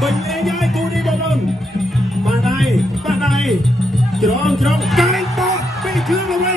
ពេញលេងហើយគូនេះបងប្អូនបាទដៃបាទដៃច្រងច្រងកែងបោះពីជឿងអ្វី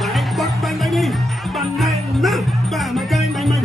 កែងបត់បាញ់បាញ់នេះបានណែនណាស់បាទមកកែងបាញ់បាញ់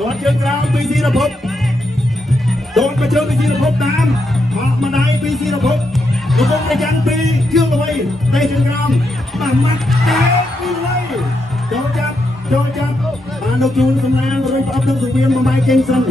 ដកជើងក្រោមពីស៊ីរភពដកមកជើងពីស៊ីរភពតាមអក់មកដៃពីស៊ីរភពកំពុងតែចាំពីជឿងអ្វីតែជើងក្រោមបាទម៉ាត់តែពីអ្វីចូលចាប់ចូលចាប់បានលោកជួនសំឡាងរុញប្រអប់នឹងសុវៀនមួយម៉ែចេញសិន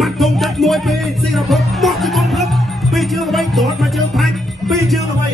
ម៉ាត់ធំទឹកមួយពីស៊ីរភពបោះជង្គង់ព្រឹកពីជើងអ្វីដកមកជើងផាច់ពីជើងអ្វី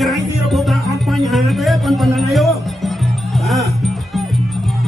ក្រែងស៊ីរភពថាអត់បញ្ហាទេប៉ុន្តែប៉ុណ្ណឹងអីយោបាទ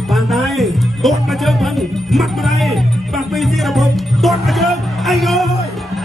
បានដែរដកមកជើងផឹងម៉ាត់មកដែរបាទពីស៊ីរភពដកមកជើងអីយោ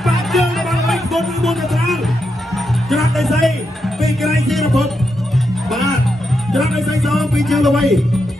បាទជើងរបស់ល្វីគុនមួយទៅត្រាល់ច្រាត់ដៃសៃពីក្រែងស៊ីរភពបាទច្រាត់ដៃសៃសងពីជើងល្វី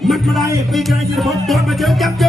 ម៉ាត់មកដែរពីក្រែងស៊ីរភពដកមកជើងចាប់ជើង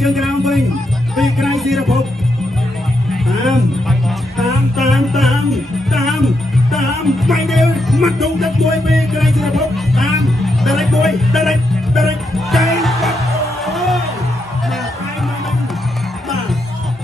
ជើងក្រោមវិញពីក្រែងស៊ីរភពតាមតាមតាមតាមតាមតាមបាញ់នេះមាត់ដងទឹកមួយពីក្រៃសិរភពតាមដរិចមួយដរិចដរិចចៃបាត់អូយមកឯងមកបាទ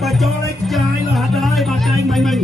បើចូលឯងចាយលហត់ហើយបាទចៃមិញមិញ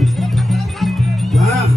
បាទ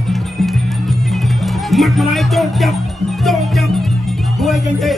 មាត់ម្លាយចូលចាប់ចូលចាប់ធ្វើអីចឹងទេ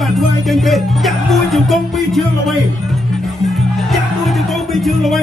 បាទធ្វើអីចឹងទេចាក់មួយជង្គង់ពីរជើងល្បីចាក់មួយជង្គង់ពីរជើងល្បី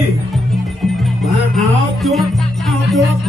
បាទអោបជាប់អោបជាប់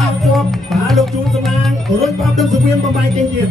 អោបជាប់បាទលោកជួនសំណាងរុញបោកទឹកសុវៀនបំបែកចេញទៀត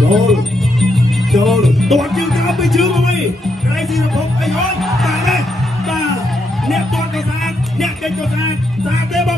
ចូលចូលតួជើងតាមទៅជើងអីក្រៃស៊ីរភពអីហើយបាទនេះបាទអ្នកតួក៏ស្អាតអ្នកកិច្ចក៏ស្អាតស្អាតទេបង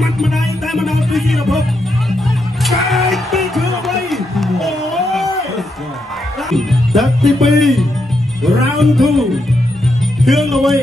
មាត់ម្ដាយតែម្ដងពីស៊ីរភពបែកពីជើងអីអូយទឹកទី2 round 2ជើងល្វី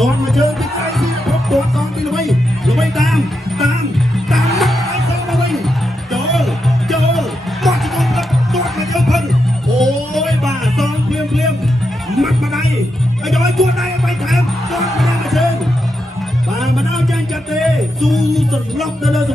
តន់មកជើងពីក្រៃស៊ីភពតន់ត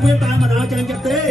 លប់ទៅលើសវៀនតែម្ដាយចាញ់ចិត្តទេ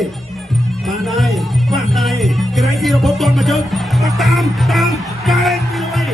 បានហើយបានហើយក្រែងទីរបបតន់មកជើងមកតាមតាមក្រែងទីល្វីយ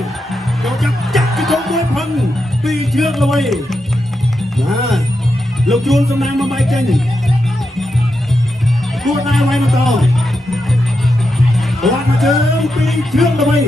កចាប់ចាក់ជង្គង់មួយផឹងពីជើងល្វីបាទលោកជួនសំណាងមកបែកចេញគួរដែរໄວមកតគាត់មកជើងពីជើងល្វី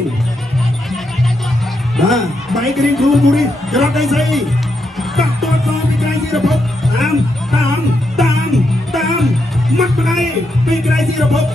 បាទបែកគ្រៀងខ្លួនគូនេះច្រត់ដៃស្រីកាត់តតពីក្រែងទីរបប ទីរបប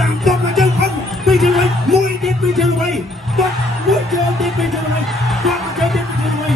តាមតបមកជើងផឹងពីជើងល្វីមួយទៀតពីជើងល្វីបាត់មួយជើងទៀតពីជើងល្វីបាត់មកជើងទៀតពីជើងល្វី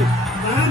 តាម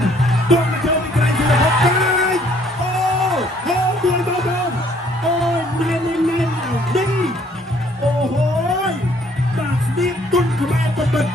តបមកជើងពីក្រែងទីរបបក្រែងអូហូមួយបងប្អូនអូយណែនណែនណែននេះអូហូយបាទស្ទៀបទុនខ្មែរពិតពិត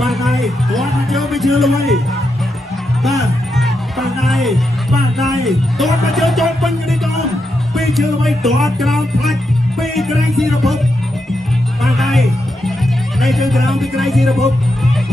បាទហើយគាត់មកជើងពីជើងល្វីបាទបាទហើយបាទហើយតបមកជើងចូលពេញនេះកូ នពីជើងល្វីតបក្រោមផ្លាច់ពីក្រែងស៊ីរបបបាទហើយដៃជើងក្រោមពីក្រែងស៊ីរបប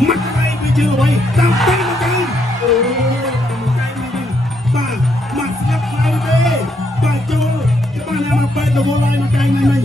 មាត់ក្រែងពីជើងល្វីតាមពេញមកជើងអូយតាមមកវិញបាទមកស្លាប់ខ្លាំងទេបាទចូលបានមកពេទ្យរវល់ហើយមកកែងមិញមិញ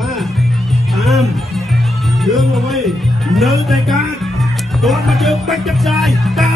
បាទតាមយើងអ្វីនៅតែកាត់តោះមកជើងបាច់ទឹកសាយតាមហើយតា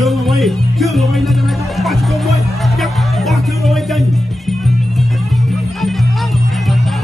ជើងអ្វីជើងអ្វីនៅកន្លែងបាត់ជើងមួយចាប់បោះជើងអ្វីចេញ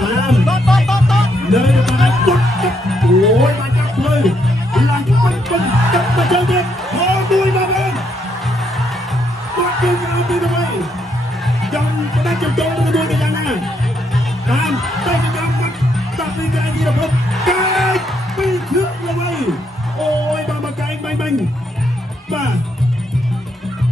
តាមតតតតតនៅកន្លែងបាត់ចាប់អូយបាទចាប់ផ្លូ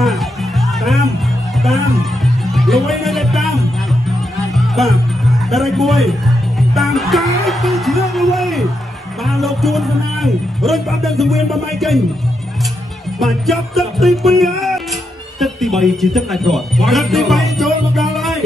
បាទតាមតាមល្វីនៅតែតាមបាទដរិចមួយតាមកែងពីឈឿងរុញបាត់ដឹងសង្វៀនបំៃចេញបាទចាប់ទឹកទី2ហើយទឹកទី3ជាទឹកដាច់ព្រាត់ទឹកទី3ចូលមកដល់ហើយ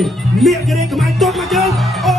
នាគគិរីខ្មែរទាត់មកជើងអូ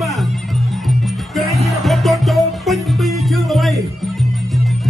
បាទក្រៃស៊ីរភពទាត់ចូលពេញពីជើងល្បី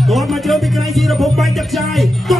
ទាត់មកជើងពីក្រៃស៊ីរភពបែកទឹកខ្ចាយទាត់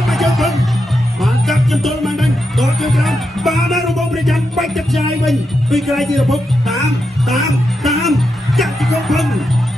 ព្រះច័ន្ទបែកទឹកខ្ចាយវិញពីក្រៃស៊ីរភពតាមតាមតាមចាក់ជង្គង់ព្រឹង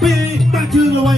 ពីបាក់ជើងល្បី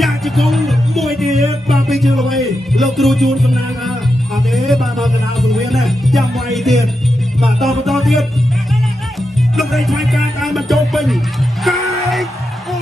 ចាក់ជង្គង់មួយទៀតបាទពីជើងល្បីលោកគ្រូជួនសំណាងអើអត់ទេបាទមកកណ្ដាលសង្វៀនណាចាំវាយទៀតបាទតបន្តទៀតលោករាយថ្វាយការឲ្យមកចូលពេញកាយអូ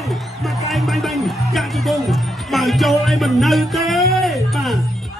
យមកកាយបាញ់បាញ់ចាក់ជង្គង់បើចូលអីមិននៅទេបាទ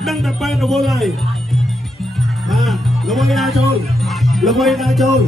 ដឹងតែបែររវល់ហើយបាទ លោកវាយដើរចូលលោកវាយដើរចូល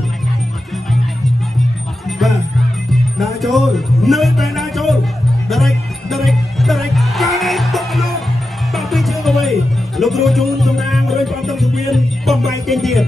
បាទដើរចូលនៅតែដើរចូល direct direct direct កាយបុកលោកបាក់ពីជើងអ្វីលោកគ្រូជូនសំណាងរួយប្រំទឹកសុវៀនបំបែកចេញទៀត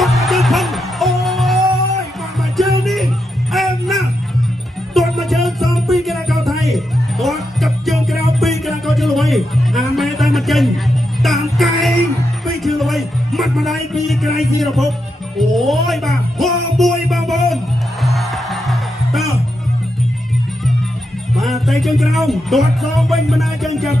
ក្រោមទាត់សងវិញបណ្ដាជើងចាប់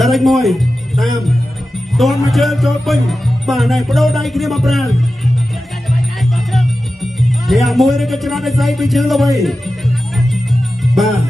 ដាច់មួយតាមទាត់មកជើងចូលពេញបាទណែបដូរដៃគ្នាមកប្រើជាមួយឬក៏ច្រត់ដៃស្អីពីជើងទៅវិញបាទ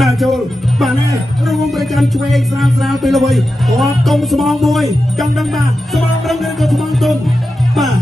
ដើរចូលបាទណែរងប្រចាំឆ្វេងស្រាលស្រាលពីល្បីអត់កុំស្មងមួយចង់ដឹងបាទស្មងរឹងឬក៏ស្មងទុនបាទ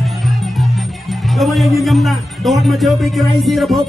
ល្បីយើងញឹមណាស់ដកមកជើងពីក្រៃស៊ីរភព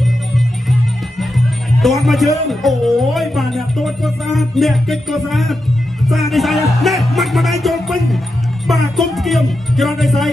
ដកមកជើងអូយបាទអ្នកទួតក៏ស្អាតអ្នកកិច្ចក៏ស្អាតស្អាតដៃស្អីណែមាត់ម្ដាយចូលពេញបាទគុំស្គៀមច្រត់ដៃស្អី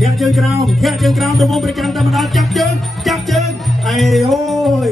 ធាក់ជើងក្រោមធាក់ជើងក្រោមរងប្រចាំតែម្ដងចាប់ជើងចាប់ជើងអេអូយ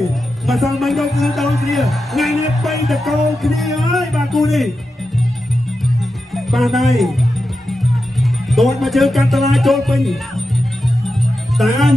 mà sao mấy đâu cứ đâu kia ngày nay bay là cô kia ơi bà cô đi bà này đột mà chơi cắt la trôi pin tàn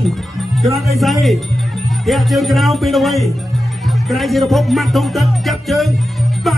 cho đây say theo chơi cái nào bên đâu ấy cái gì nó phốc mặt thông tất chặt chơi bà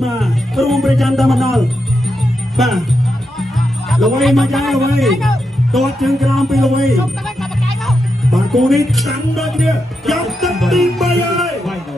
mà rùm bê chân ta mà nào bà lâu ấy mà ra lâu ấy đột chơi cái nào bên đâu ấy បាទគូនេះតាំងដូចគ្នាយកទឹកទី3ហើយវាយទៅ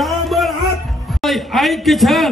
ឡើមើលអត់ហើយឯកច្ឆាន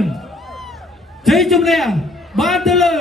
ជ័យជំនះបានទៅលើ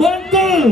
បង្គោល